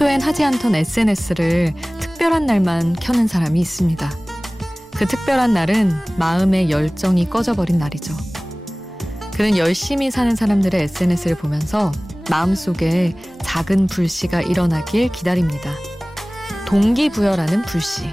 평소엔 하지 않던 SNS를 특별한 날만 켜는 사람이 있습니다. 그 특별한 날은 마음의 열정이 꺼져버린 날이죠. 그는 열심히 사는 사람들의 SNS를 보면서 마음속에 작은 불씨가 일어나길 기다립니다. 동기부여라는 불씨.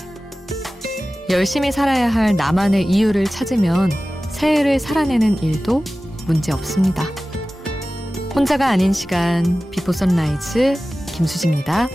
열심히 살아야 할 나만의 이유를 찾으면 새해를 살아내는 일도 문제 없습니다. 혼자가 아닌 시간 비포 선라이즈 김수지입니다.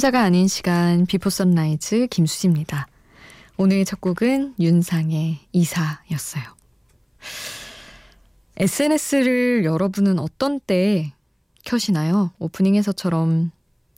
혼자가 아닌 시간 비포 선라이즈 김수지입니다. 오늘 첫 곡은 윤상의 이사였어요. SNS를 여러분은 어떤 때 켜시나요? 오프닝에서처럼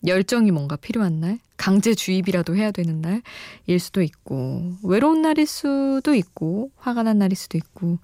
열정이 뭔가 필요한 날, 강제 주입이라도 해야 되는 날일 수도 있고, 외로운 날일 수도 있고, 화가 난 날일 수도 있고,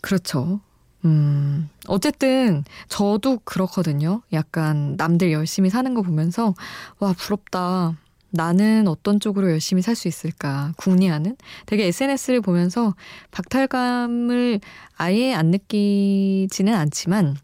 그렇죠. 음, 어쨌든 저도 그렇거든요. 약간 남들 열심히 사는 거 보면서 와, 부럽다. 나는 어떤 쪽으로 열심히 살 수 있을까 궁리하는 되게 SNS를 보면서 박탈감을 아예 안 느끼지는 않지만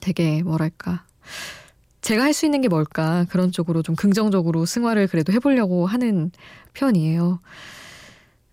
되게 뭐랄까 제가 할 수 있는 게 뭘까 그런 쪽으로 좀 긍정적으로 승화를 그래도 해보려고 하는 편이에요.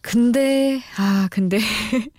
근데, 아, 근데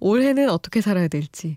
올해는 어떻게 살아야 될지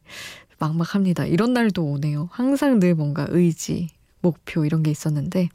막막합니다. 이런 날도 오네요. 항상 늘 뭔가 의지, 목표 이런 게 있었는데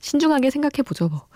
신중하게 생각해 보죠, 뭐.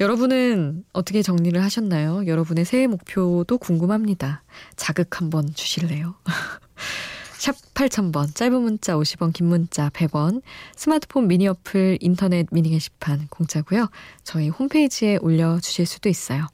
여러분은 어떻게 정리를 하셨나요? 여러분의 새해 목표도 궁금합니다. 자극 한번 주실래요? 샵 8000번, 짧은 문자 50원, 긴 문자 100원, 스마트폰 미니 어플, 인터넷 미니 게시판 공짜고요. 저희 홈페이지에 올려주실 수도 있어요.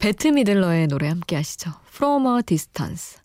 배트 미들러의 노래 함께 하시죠. From a Distance.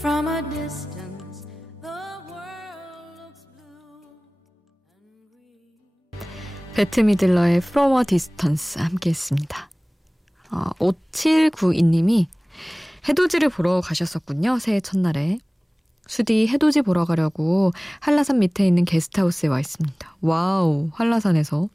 From a distance, the world looks blue and green. 베트 미들러의 From a Distance 함께 했습니다. 어, 5792님이 해돋이를 보러 가셨었군요. 새해 첫날에. 수디 해돋이 보러 가려고 한라산 밑에 있는 게스트하우스에 와 있습니다. 와우, 한라산에서.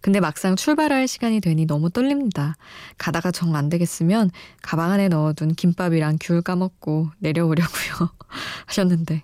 근데 막상 출발할 시간이 되니 너무 떨립니다. 가다가 정 안 되겠으면 가방 안에 넣어둔 김밥이랑 귤 까먹고 내려오려고요. 하셨는데.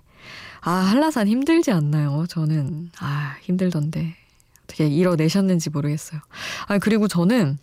아, 한라산 힘들지 않나요? 저는. 아, 힘들던데. 어떻게 이뤄내셨는지 모르겠어요. 아, 그리고 저는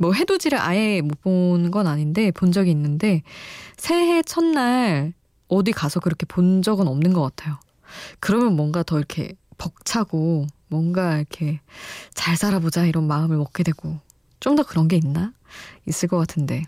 뭐 해돋이를 아예 못 본 건 아닌데 본 적이 있는데 새해 첫날 어디 가서 그렇게 본 적은 없는 것 같아요. 그러면 뭔가 더 이렇게 벅차고 뭔가 이렇게 잘 살아보자 이런 마음을 먹게 되고 좀 더 그런 게 있나? 있을 것 같은데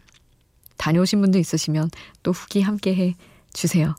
다녀오신 분도 있으시면 또 후기 함께 해 주세요.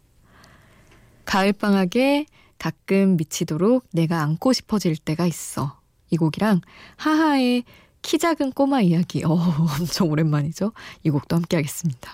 가을방학에 가끔 미치도록 내가 안고 싶어질 때가 있어. 이 곡이랑 하하의 키 작은 꼬마 이야기. 어, 엄청 오랜만이죠? 이 곡도 함께 하겠습니다.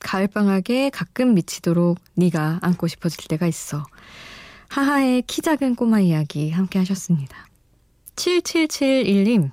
가을방학에 가끔 미치도록 네가 안고 싶어질 때가 있어. 하하의 키 작은 꼬마 이야기 함께 하셨습니다. 7771님.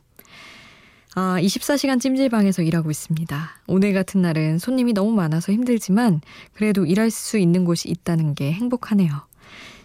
아, 24시간 찜질방에서 일하고 있습니다. 오늘 같은 날은 손님이 너무 많아서 힘들지만 그래도 일할 수 있는 곳이 있다는 게 행복하네요.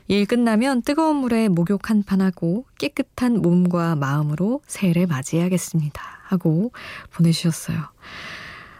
일 끝나면 뜨거운 물에 목욕 한 판 하고 깨끗한 몸과 마음으로 새해를 맞이해야겠습니다. 하고 보내주셨어요.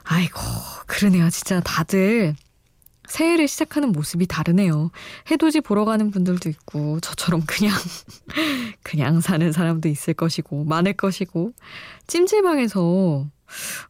아이고, 그러네요. 진짜 다들 새해를 시작하는 모습이 다르네요. 해돋이 보러 가는 분들도 있고, 저처럼 그냥, 그냥 사는 사람도 있을 것이고, 많을 것이고, 찜질방에서,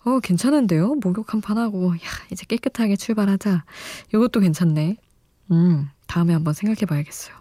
어, 괜찮은데요? 목욕 한 판 하고, 야, 이제 깨끗하게 출발하자. 이것도 괜찮네. 음, 다음에 한번 생각해 봐야겠어요.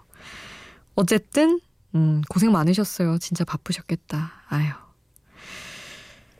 어쨌든, 음, 고생 많으셨어요. 진짜 바쁘셨겠다. 아유.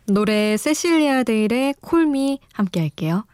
노래 세실리아 데일의 콜미 함께 할게요.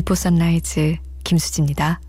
비포 선라이즈 김수지입니다.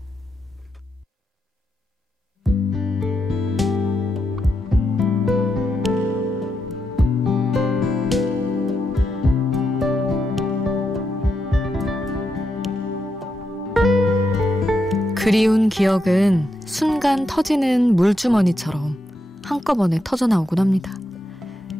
그리운 기억은 순간 터지는 물주머니처럼 한꺼번에 터져나오곤 합니다.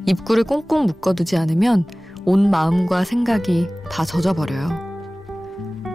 입구를 꽁꽁 묶어두지 않으면 온 마음과 생각이 다 젖어버려요.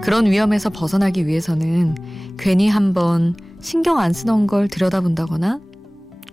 그런 위험에서 벗어나기 위해서는 괜히 한번 신경 안 쓰던 걸 들여다본다거나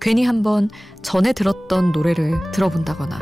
괜히 한번 전에 들었던 노래를 들어본다거나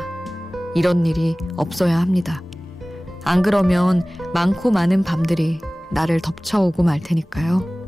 이런 일이 없어야 합니다. 안 그러면 많고 많은 밤들이 나를 덮쳐오고 말 테니까요.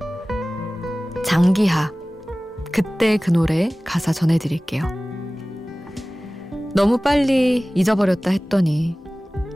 장기하. 그때 그 노래 가사 전해드릴게요. 너무 빨리 잊어버렸다 했더니,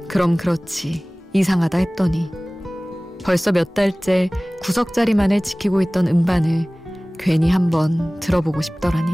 그럼 그렇지, 이상하다 했더니, 벌써 몇 달째 구석자리만을 지키고 있던 음반을 괜히 한번 들어보고 싶더라니.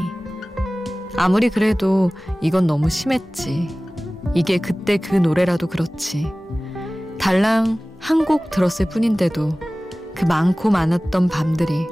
아무리 그래도 이건 너무 심했지. 이게 그때 그 노래라도 그렇지. 달랑 한 곡 들었을 뿐인데도 그 많고 많았던 밤들이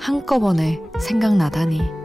한꺼번에 생각나다니.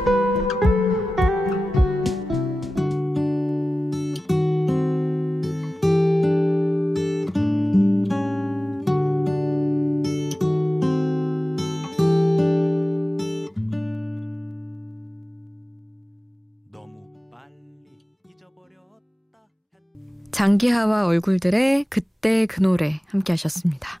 장기하와 얼굴들의 그때 그 노래 함께 하셨습니다.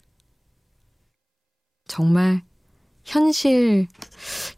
정말 현실,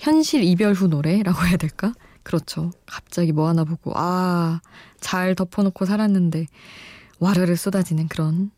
현실 이별 후 노래라고 해야 될까? 그렇죠. 갑자기 뭐 하나 보고, 아, 잘 덮어놓고 살았는데, 와르르 쏟아지는 그런,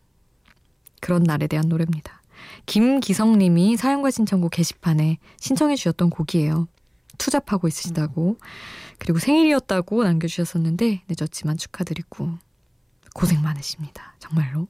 그런 날에 대한 노래입니다. 김기성 님이 사연과 신청곡 게시판에 신청해 주셨던 곡이에요. 투잡하고 있으시다고. 그리고 생일이었다고 남겨주셨었는데, 늦었지만 축하드리고, 고생 많으십니다. 정말로.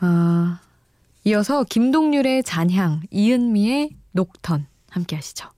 아, 이어서 김동률의 잔향, 이은미의 녹턴 함께 하시죠.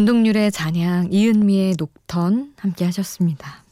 김동률의 잔향, 이은미의 녹턴 함께 하셨습니다.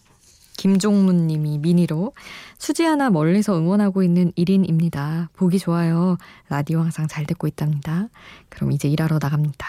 김종문 님이 미니로 수지 하나 멀리서 응원하고 있는 1인입니다. 보기 좋아요. 라디오 항상 잘 듣고 있답니다. 그럼 이제 일하러 나갑니다.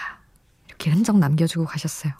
이렇게 흔적 남겨주고 가셨어요.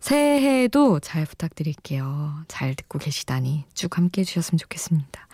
새해에도 잘 부탁드릴게요. 잘 듣고 계시다니 쭉 함께 해주셨으면 좋겠습니다.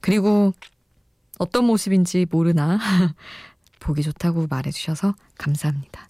그리고 어떤 모습인지 모르나 보기 좋다고 말해주셔서 감사합니다.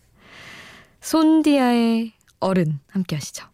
손디아의 어른 함께 하시죠.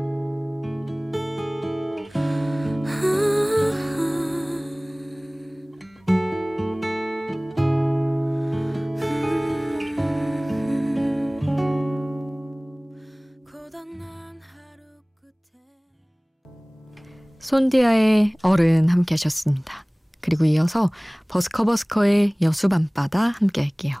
손디아의 어른 함께 하셨습니다. 그리고 이어서 버스커버스커의 여수밤바다 함께 할게요.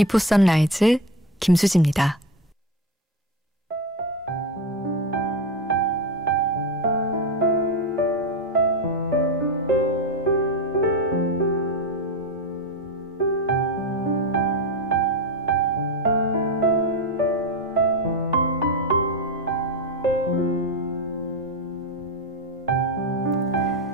비포 선라이즈 김수지입니다.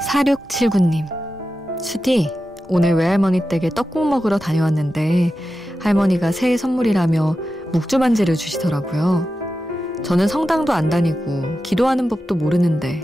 사육칠구님 수디, 오늘 외할머니 댁에 떡국 먹으러 다녀왔는데 할머니가 새해 선물이라며 묵주 반지를 주시더라고요. 저는 성당도 안 다니고 기도하는 법도 모르는데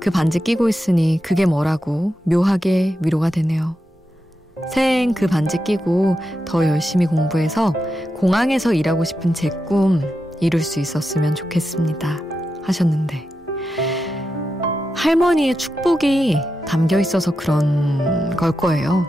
그 반지 끼고 있으니 그게 뭐라고 묘하게 위로가 되네요. 새해엔 그 반지 끼고 더 열심히 공부해서 공항에서 일하고 싶은 제 꿈 이룰 수 있었으면 좋겠습니다. 하셨는데 할머니의 축복이 담겨 있어서 그런 걸 거예요.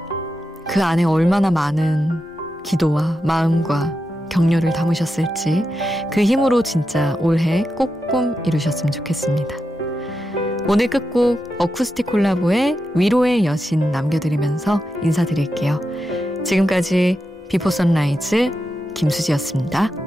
그 안에 얼마나 많은 기도와 마음과 격려를 담으셨을지 그 힘으로 진짜 올해 꼭 꿈 이루셨으면 좋겠습니다. 오늘 끝곡 어쿠스틱 콜라보의 위로의 여신 남겨드리면서 인사드릴게요. 지금까지 비포 선라이즈 김수지였습니다.